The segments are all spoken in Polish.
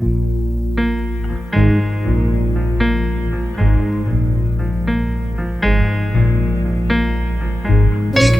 Nikt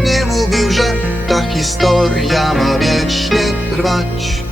nie mówił, że ta historia ma wiecznie trwać.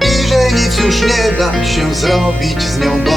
I że nic już nie da się zrobić z nią, bo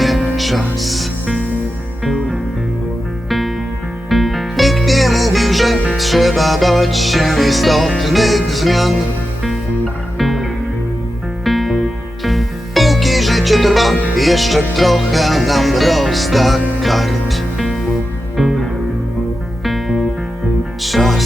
nie czas. Nikt nie mówił, że trzeba bać się istotnych zmian Póki życie trwa, jeszcze trochę nam rozda kart Czas,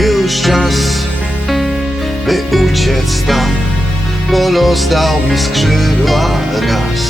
już czas, by uciec tam, bo los dał mi skrzydła raz.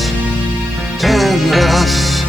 Ten raz,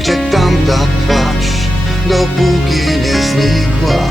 gdzie tamta twarz, dopóki nie znikła.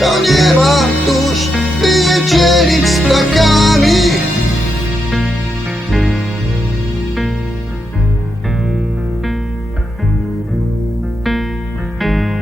To nie ma tuż, by je dzielić z ptakami.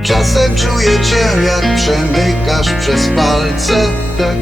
Czasem czuję cię, jak przemykasz przez palce, tak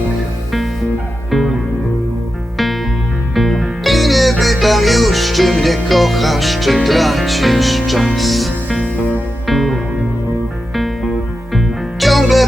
I nie pytam już, czy mnie kochasz, czy tracisz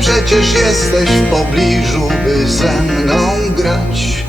przecież jesteś w pobliżu, by ze mną grać.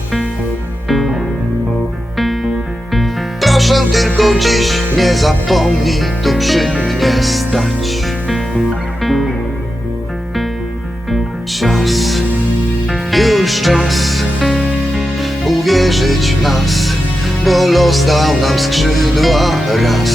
Proszę tylko dziś, nie zapomnij tu przy mnie stać. Czas, już czas uwierzyć w nas, bo los dał nam skrzydła raz.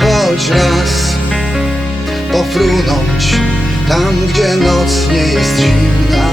Choć raz pofrunąć tam, gdzie noc nie jest zimna.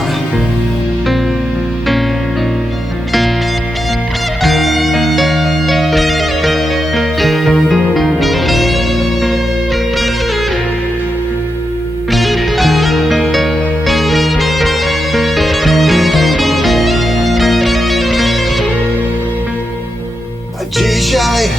A dzisiaj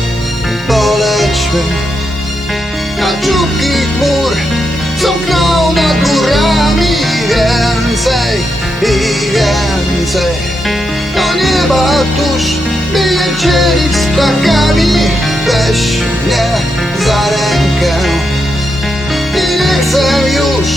polećmy na czubki chmur, pchną nad górami więcej i więcej. Do nieba tuż, by je dzielić z ptakami. Weź mnie za rękę i nie chcę już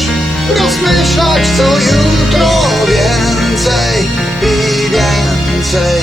rozmyślać co jutro więcej i więcej.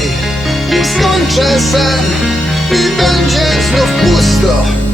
Nim skończę sen i będzie znów pusto